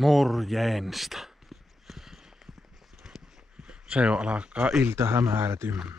Morjensta. Se jo alkaa ilta hämäärätymään.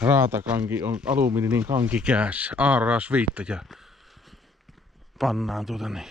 Raatakanki on alumiinin kanki käässä. Aaraas viitta ja pannaan tuota niin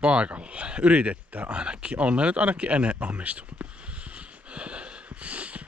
paikalle. Yritetään ainakin. On ne nyt ainakin ennen onnistunut.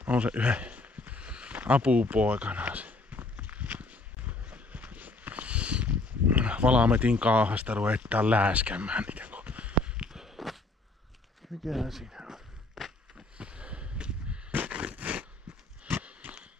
On se yhden apupoikana se. Valametin kaahasta ruvetaan lääskämään niitä. Mikä siinä on?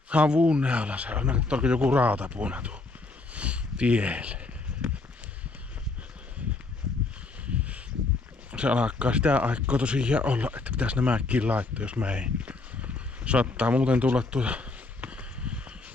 Havun neula se on. Näyttääkö joku rautapuuna tuo tielle? Se alkaa sitä aikaa tosiaan olla, että pitäisi nämäkin laittaa, jos mä ei. Saattaa muuten tulla tuota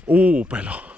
uupelo.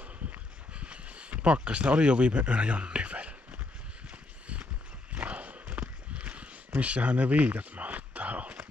Pakkasta oli jo viime yönä jonnin Missähän ne viitat mahtaa olla?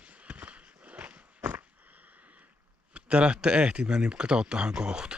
Pitää lähteä ehtimään, niin katsotaan kohta.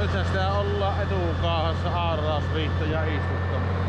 Nyt sitä ollaan etukaahassa aarraasviittoja istuttamassa.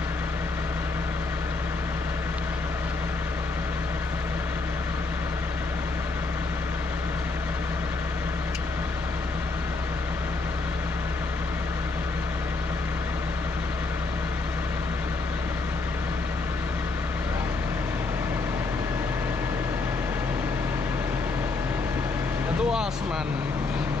Ja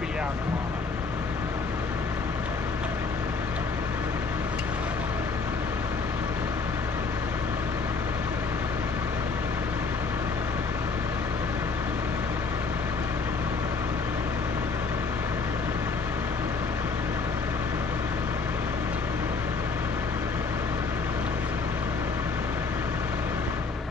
be out tomorrow.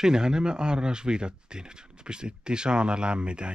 Siinähän ne me aarras viitattiin nyt. Pistettiin saana lämmitä.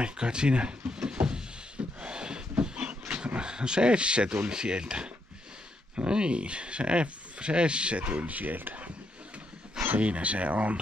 Eikä et siinä... Se se tuli sieltä. Niin, se, se se tuli sieltä. Siinä se on.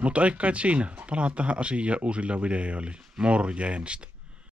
Mutta eikä et siinä. Palaan tähän asiaan uusilla videoilla. Morjensta.